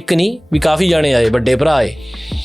ਇੱਕ ਨਹੀਂ ਵੀ ਕਾਫੀ ਜਾਣੇ ਆਏ ਵੱਡੇ ਭਰਾ ਆਏ।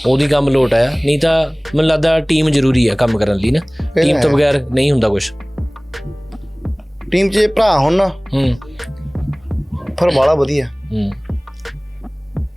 ਉਹਦੀ ਕੰਮ ਲੋਟ ਆਇਆ। ਨਹੀਂ ਤਾਂ ਮੈਨੂੰ ਲੱਗਦਾ ਟੀਮ ਜ਼ਰੂਰੀ ਹੈ ਕੰਮ ਕਰਨ ਲਈ ਨਾ। ਟੀਮ ਤੋਂ ਬਗੈਰ ਨਹੀਂ ਹੁੰਦਾ ਕੁਝ ਟੀਮ 'ਚ ਜੇ ਭਰਾ ਹੋਣ ਨਾ ਹੂੰ। ਫਿਰ ਬਾਲਾ ਵਧੀਆ। ਹੂੰ।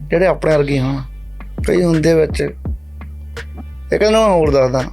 ਜਿਹੜੇ ਆਪਣੇ ਵਰਗੇ ਹੋਣ। ਕਈ ਹੁੰਦੇ ਵਿੱਚ। ਇੱਕ ਮੈਂ ਹੋਰ ਦੱਸਦਾ।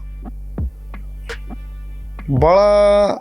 ਬਾਲਾ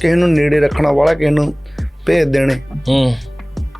ਕਿਸੇ ਨੂੰ ਨੇੜੇ ਰੱਖਣਾ ਵਾਲਾ ਕਿਸੇ ਨੂੰ ਭੇਜ ਦੇਣੇ। ਹੂੰ।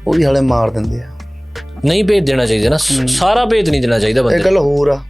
ਉਹ ਵੀ ਹਲੇ ਮਾਰ ਦਿੰਦੇ ਆ। ਨਹੀਂ ਭੇਜ ਦੇਣਾ ਚਾਹੀਦਾ ਨਾ। ਸਾਰਾ ਭੇਜ ਨਹੀਂ ਦੇਣਾ ਚਾਹੀਦਾ ਇਹ ਬੰਦੇ ਗੱਲ ਹੋਰ ਆ।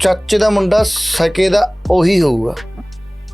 ਚਾਚੇ ਦਾ ਮੁੰਡਾ ਸਕੇ ਦਾ ਉਹੀ ਹੋਊਗਾ।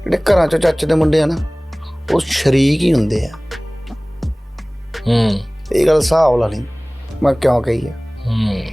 ਜਿਹੜੇ ਘਰਾਂ 'ਚ ਚਾਚੇ ਦੇ ਮੁੰਡੇ ਆ ਨਾ ਉਹ ਸ਼ਰੀਕ ਹੀ ਹੁੰਦੇ ਆ। ਹੂੰ। ਇਹ ਗੱਲ ਹਿਸਾਬ ਲਾ ਨਹੀਂ ਮੈਂ ਕਿਉਂ ਕਹੀ ਆ ਹੂੰ।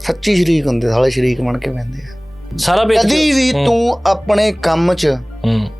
ਸੱਚੀ ਸ਼ਰੀਕ ਹੁੰਦੇ ਸਾਲੇ ਸ਼ਰੀਕ ਬਣ ਕੇ ਬਹਿੰਦੇ ਆ। ਸਾਰਾ ਭੇਜ ਕਦੀ ਵੀ ਤੂੰ ਆਪਣੇ ਕੰਮ 'ਚ ਹੂੰ।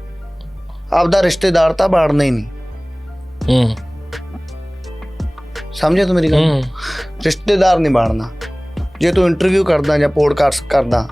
ਆਪਦਾ ਰਿਸ਼ਤੇਦਾਰ ਤਾਂ ਬਾੜਨਾ ਹੀ ਨਹੀਂ। ਹੂੰ। ਸਮਝਿਆ ਤੂੰ ਮੇਰੀ ਗੱਲ? ਰਿਸ਼ਤੇਦਾਰ ਨਹੀਂ ਬਾੜਨਾ ਜੇ ਤੂੰ ਇੰਟਰਵਿਊ ਕਰਦਾ ਜਾਂ ਪੋਡਕਾਸਟ ਕਰਦਾ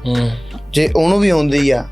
ਜੇ ਉਹਨੂੰ ਵੀ ਆਉਂਦੀ ਆ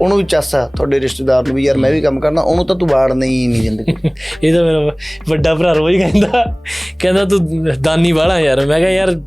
ਉਹਨੂੰ ਵੀ ਚਾਸਾ ਤੁਹਾਡੇ ਰਿਸ਼ਤੇਦਾਰ ਨੂੰ ਵੀ ਯਾਰ ਮੈਂ ਵੀ ਕੰਮ ਕਰਨਾ ਉਹਨੂੰ ਤਾਂ ਤੂੰ ਬਾੜਨਾ ਹੀ ਨਹੀਂ ਜ਼ਿੰਦਗੀ। ਇਹ ਤਾਂ ਮੇਰਾ ਵੱਡਾ ਭਰਾ ਰੋਜ਼ ਕਹਿੰਦਾ ਕਹਿੰਦਾ ਤੂੰ ਦਾਨੀ ਵਾਲਾ ਯਾਰ। ਮੈਂ ਕਿਹਾ ਯਾਰ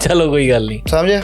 ਚਲੋ ਕੋਈ ਗੱਲ ਨਹੀਂ। ਸਮਝਿਆ?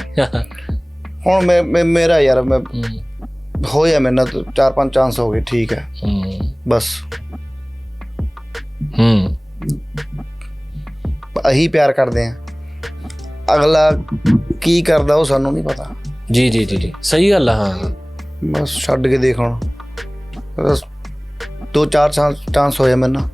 ਹੁਣ ਮੈਂ ਮੇਰਾ ਯਾਰ ਮੈਂ ਹੋਇਆ ਤਾਂ ਚਾਰ ਪੰਜ ਚਾਂਸ ਹੋ ਗਏ ਠੀਕ ਹੈ। ਹੂੰ। ਬਸ। ਹੂੰ। ਅਹੀ ਪਿਆਰ ਕਰਦੇ ਆ। ਅਗਲਾ ਕੀ ਕਰਦਾ ਉਹ ਸਾਨੂੰ ਨਹੀਂ ਪਤਾ। ਜੀ ਜੀ ਜੀ ਜੀ। ਸਹੀ ਗੱਲ ਆ ਹਾਂ ਬਸ ਛੱਡ ਕੇ ਦੇਖ ਹੁਣ। ਬਸ ਦੋ ਚਾਰ ਚਾਂਸ ਚਾਂਸ ਹੋਇਆ ਮੇਰੇ ਨਾਲ।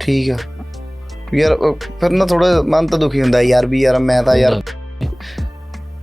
ਠੀਕ ਆ। ਯਾਰ ਫਿਰ ਨਾ ਥੋੜਾ ਮਨ ਤਾਂ ਦੁਖੀ ਹੁੰਦਾ ਯਾਰ ਵੀ ਯਾਰ ਮੈਂ ਤਾਂ ਯਾਰ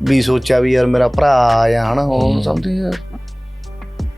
ਵੀ ਸੋਚਿਆ ਵੀ ਯਾਰ ਮੇਰਾ ਭਰਾ ਆ ਹਨਾ ਉਹ ਸਮਝਦੇ ਯਾਰ।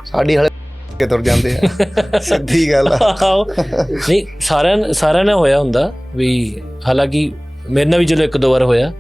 ਸਾਡੀ ਹਲੇ ਕੇ ਤੁਰ ਜਾਂਦੇ ਆ। ਸਿੱਧੀ ਗੱਲ ਆ। ਨਹੀਂ ਸਾਰਿਆਂ ਸਾਰਿਆਂ ਨਾਲ ਹੋਇਆ ਹੁੰਦਾ ਵੀ ਹਾਲਾਂਕਿ ਮੇਰੇ ਨਾਲ ਵੀ ਜਦੋਂ ਇੱਕ ਦੋ ਵਾਰ ਹੋਇਆ।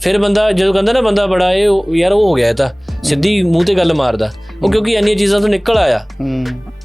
ਫਿਰ ਬੰਦਾ ਜਦੋਂ ਕਹਿੰਦਾ ਨਾ ਬੰਦਾ ਬੜਾ ਇਹ ਯਾਰ ਉਹ ਹੋ ਗਿਆ ਇਹ ਤਾਂ ਸਿੱਧੀ ਮੂੰਹ ਤੇ ਗੱਲ ਮਾਰਦਾ। ਉਹ ਕਿਉਂਕਿ ਇੰਨੀਆਂ ਚੀਜ਼ਾਂ ਤੋਂ ਨਿਕਲ ਆਇਆ।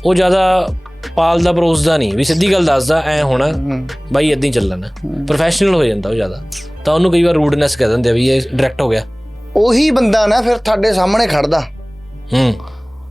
ਉਹ ਜ਼ਿਆਦਾ ਪਾਲਦਾ ਪਰੋਸਦਾ ਨਹੀਂ। ਵੀ ਸਿੱਧੀ ਗੱਲ ਦੱਸਦਾ ਐ ਹੋਣਾ ਬਾਈ ਇਦਾਂ ਹੀ ਚੱਲਣਾ। ਪ੍ਰੋਫੈਸ਼ਨਲ ਹੋ ਜਾਂਦਾ ਉਹ ਜ਼ਿਆਦਾ। ਤਾਂ ਉਹਨੂੰ ਕਈ ਵਾਰ ਰੂਡਨੈਸ ਕਹਿ ਦਿੰਦੇ ਆ ਵੀ ਇਹ ਡਾਇਰੈਕਟ ਹੋ ਗਿਆ। ਉਹੀ ਬੰਦਾ ਨਾ ਫਿਰ ਤੁਹਾਡੇ ਸਾਹਮਣੇ ਖੜਦਾ। ਹੂੰ।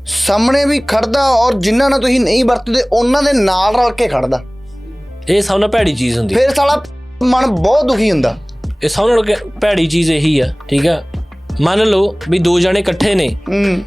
ਸਾਹਮਣੇ ਵੀ ਖੜਦਾ ਔਰ ਜਿਨ੍ਹਾਂ ਨਾਲ ਤੁਸੀਂ ਨਹੀਂ ਵਰਤਦੇ ਉਹਨਾਂ ਦੇ ਨਾਲ ਰਲ ਕੇ ਖੜਦਾ। ਇਹ ਸਭ ਨਾਲ ਭੈੜੀ ਚੀਜ਼ ਹੁੰਦੀ। ਫਿਰ ਸਾਲਾ ਮਨ ਬਹੁਤ ਦੁਖੀ ਹੁੰਦਾ। ਇਹ ਸਭ ਨਾਲ ਭੈੜੀ ਚੀਜ਼ ਇਹੀ ਆ ਠੀਕ ਆ? ਮੰਨ ਲਓ ਵੀ ਦੋ ਜਣੇ ਇਕੱਠੇ ਨੇ।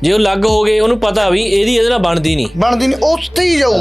ਜੇ ਉਹ ਲੱਗ ਹੋ ਗਏ ਉਹਨੂੰ ਪਤਾ ਵੀ ਇਹਦੀ ਇਹਦੇ ਨਾਲ ਬਣਦੀ ਨਹੀਂ। ਬਣਦੀ ਨਹੀਂ ਉੱਥੇ ਹੀ ਜਾਊ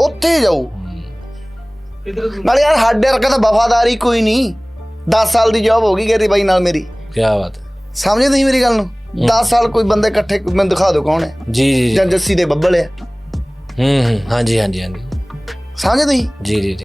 ਉੱਥੇ ਹੀ ਜਾਊ। ਨਾਲੇ ਯਾਰ ਸਾਡੇ ਵਰਗਾ ਤਾਂ ਵਫਾਦਾਰੀ ਕੋਈ ਨਹੀਂ। 10 ਸਾਲ ਦੀ ਜੌਬ ਹੋ ਗਈ ਗੇਰੀ ਬਾਈ ਨਾਲ ਮੇਰੀ। ਕੀ ਬਾਤ ਹੈ। ਸਮਝੇ ਤੁਸੀਂ ਮੇਰੀ ਗੱਲ ਨੂੰ? 10 ਸਾਲ ਕੋਈ ਬੰਦੇ ਇਕੱਠੇ ਮੈਨੂੰ ਦਿਖਾ ਦਿਓ ਕੌਣ ਹੈ। ਜੀ ਜੀ ਜੀ। ਜੱਸੀ ਦੇ ਬੱਬਲ ਹੈ। ਹੂੰ ਹੂੰ। ਹਾਂਜੀ ਹਾਂਜੀ ਹਾਂਜੀ। ਸਮਝੇ ਤੁਸੀਂ? ਜੀ ਜੀ ਜੀ।